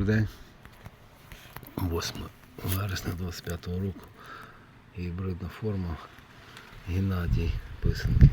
Добрий день. 8 вересня 25 року. Гібридна форма. Геннадій писанки.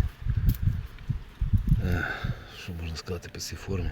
Що можна сказати по цій формі?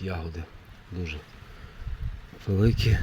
Ягоди дуже великі.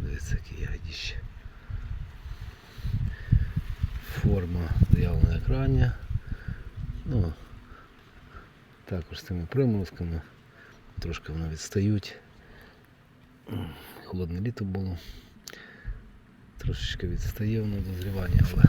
Дивіться, які ягодіщі. Форма заявлена як. Ну, також з цими приморозками. Трошки вони відстають. Холодне літо було. Трошечки відстає воно дозрівання, але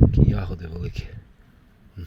такі ягоди великі. І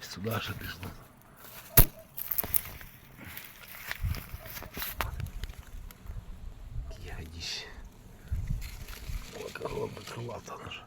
сюди ще пішло. Такі ягодіщі. О, голуба крилата наша.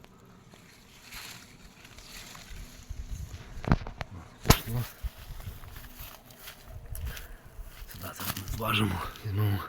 Важимо. Ну,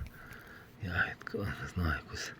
ягідка, не знаю якусь.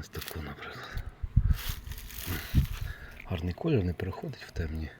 Ось таку, наприклад. Гарний колір не переходить в темні.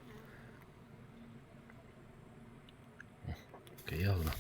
Киявна.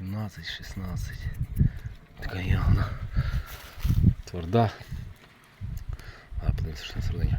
17-16. Така явно тверда. А, подивимося, що на середині.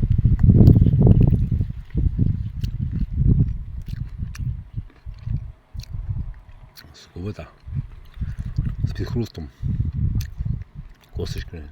Сковита. З підхрустом. Косточки.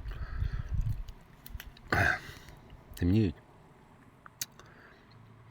Темніють.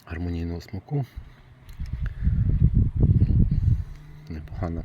Гармонійного смаку. Непогано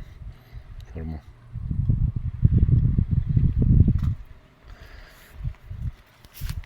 форма.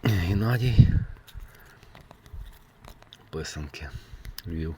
Геннадій. Писанки. Львів.